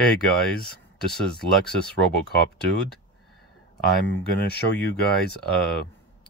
Hey guys, this is Lexus Robocop Dude. I'm gonna show you guys a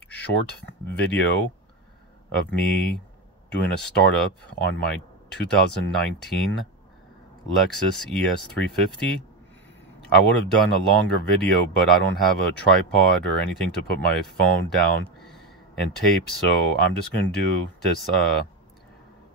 short video of me doing a startup on my 2019 Lexus ES350. I would have done a longer video, but I don't have a tripod or anything to put my phone down and tape, so I'm just gonna do this uh,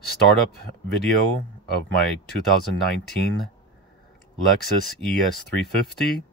startup video of my 2019 Lexus ES350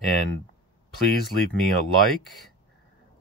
and please leave me a like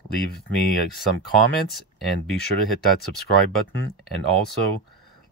leave me uh, some comments and be sure to hit that subscribe button. And also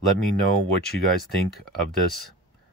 let me know what you guys think of this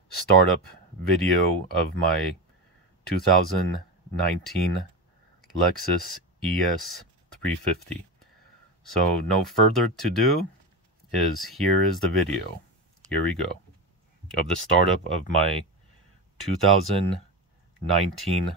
startup video of my 2019 Lexus ES350 so no further to do is here is the video. Here we go. Of the startup of my 2019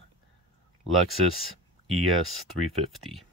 Lexus ES350.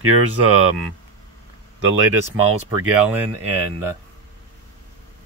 Here's um the latest miles per gallon and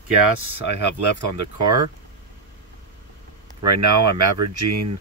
gas I have left on the car. Right now I'm averaging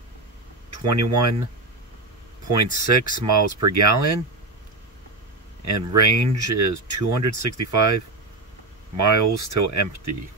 21.6 miles per gallon and range is 265 miles till empty.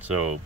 So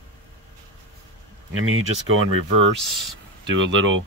let me just go in reverse, do a little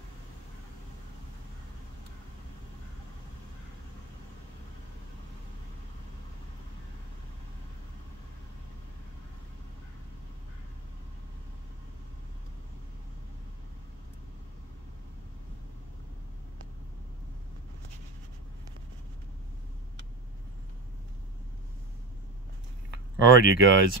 Alright, you guys.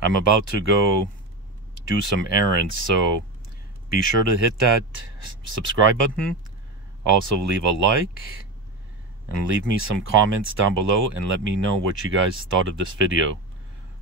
I'm about to go do some errands, so be sure to hit that subscribe button. Also, leave a like and leave me some comments down below and let me know what you guys thought of this video.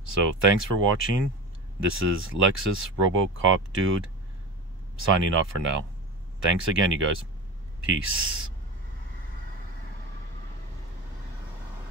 So, thanks for watching. This is Lexus Robocop Dude signing off for now. Thanks again, you guys. Peace.